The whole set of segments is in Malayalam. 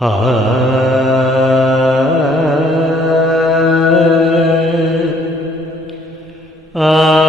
ആ ആ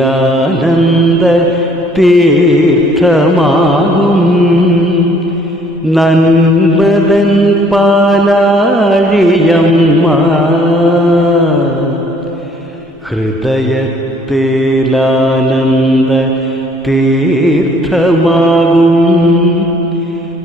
ഹൃദയത്തിലാനന്ദ തീർത്ഥമാകും. നന്മതൻ പാലാഴിയമ്മ. ഹൃദയത്തിലാനന്ദ തീർത്ഥമാകും.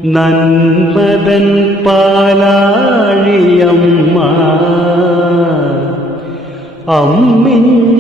നന്മതൻ പാലാഴിയമ്മ.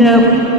അമ്മിഞ്ഞപ്പാലിൽ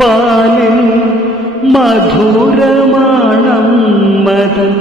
മധുരമാണം മതൻ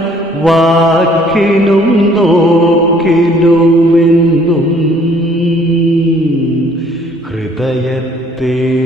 വാക്കിനും നോക്കിനുമെന്നും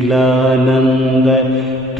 ഹൃദയത്തിലാനന്ദ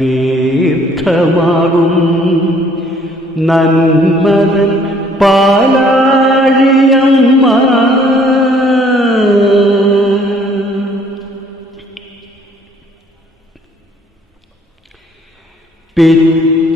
തീർത്ഥമാകും നന്മതൻ പാലാഴിയമ്മ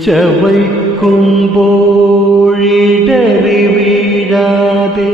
പിച്ചവയ്ക്കുമ്പോഴിടറി വീഴാതെ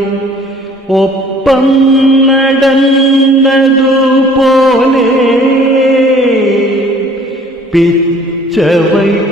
ഒപ്പം നടന്നതുപോലെ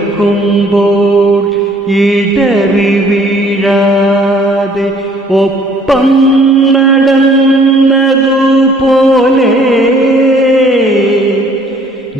പിച്ചവയ്ക്കുമ്പോൾ ഇടറി വീഴാതെ ഒപ്പം നടന്നതുപോലെ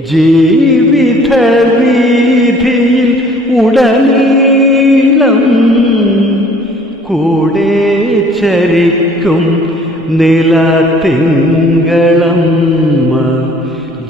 ജീവിത ഉടനീളം കൂടെ ചരിക്കും നിലത്തിങ്കളമ്മ.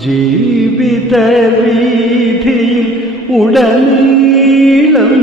ജീവിത വീതിയിൽ ഉടനീളം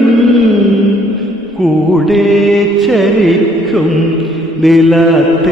കൂടെ ചരിക്കും നിലത്തിങ്കളമ്മ.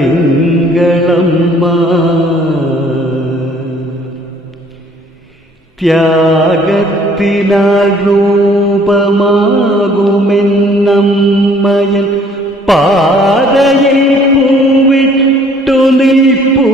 ത്യാഗത്തിനാൽ രൂപമാകുമെന്നമ്മയൻ പാതയിൽ പൂവിട്ടു നിൽപ്പൂ.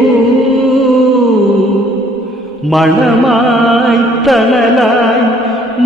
മണമായി തണലായി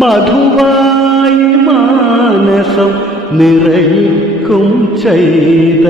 മധുവായി മാനസം നിറയിക്കും ചൈതന്യപൂരം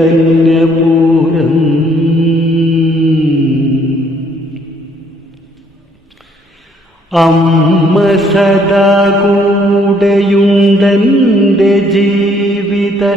അമ്മ സദാ കൂടെയുണ്ടെന്റെ ജീവിത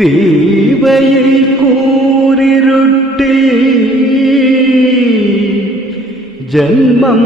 തീവയിൽ കൂറിരുട്ടി. ജന്മം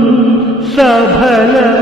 സഫലമെന്തായേ?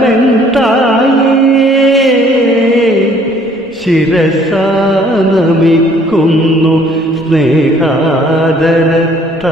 ശിരസാനമിക്കുന്നു സ്നേഹാദരത്ത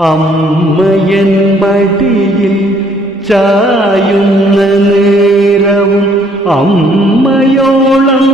അമ്മയൻ മടിയിൽ ചായുന്ന നേരവും അമ്മയോളം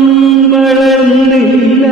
വളർന്നില്ല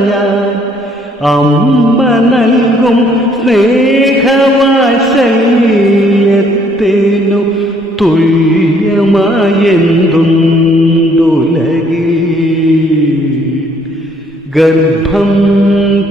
ഞാൻ. അമ്മ നൽകും സ്നേഹവാത്സല്യത്തിനു തുല്യമായെന്തുണ്ടുലകിൽ. ഗർഭം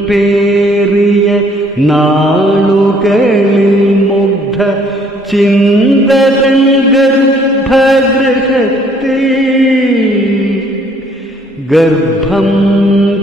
പേറിയ നാളുകളിൽ മുഗ്ധ ചിന്തതൻ ഗർഭഗൃഹത്തിൽ. ഗർഭം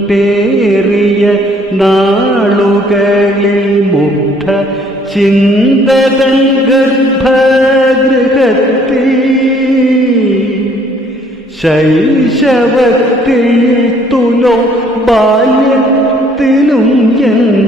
പേറിയ നാളുകളിൽ മുഗ്ധ ചിന്തതൻ ഗർഭഗൃഹത്തിൽ. ശൈശവത്തിൽ തുലോ ബാല്യത്തിലും എൻ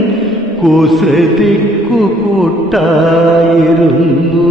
കുസൃതിക്കു കൂട്ടായിരുന്നു.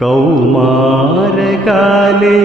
കൗമാരകാലേ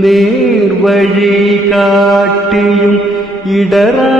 നേർവഴി കാട്ടിയും ഇടറാതിടതുകൈ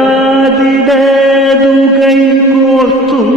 കോർത്തും.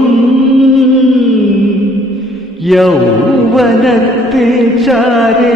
യൗവനത്തിൽ ചാരെ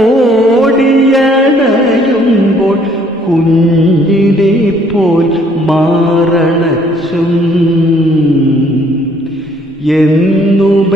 ഓടിയണയുമ്പോൾ കുഞ്ഞിനെ പോൽ മാറണച്ചും. എന്നുമെന്നന്തികെ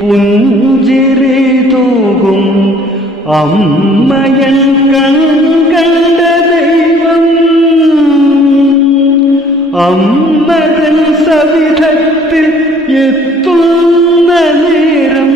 പുഞ്ചിരി തൂകും അമ്മയൻ കണ്ട ദൈവം. അമ്മതൻ സവിധത്തിൽ എത്തുന്ന നേരം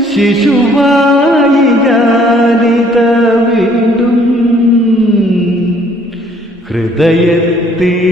ശിശുവായി ഞാനിത.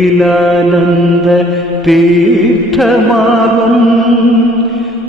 ഹൃദയത്തിലാനന്ദ തീർത്ഥമാകും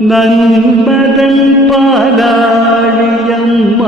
നന്മതൻ പാലാഴിയമ്മ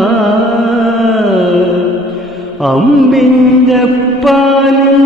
അമ്മിഞ്ഞപ്പാലും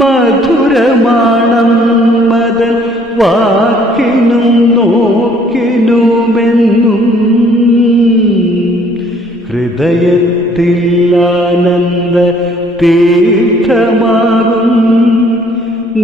മധുരമാണം മതൻ വാക്കിനും നോക്കിനുമെന്നും. ഹൃദയത്തിൽ ആനന്ദ തീർത്ഥമാകും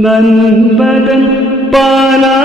നന്മതൻ പാലാ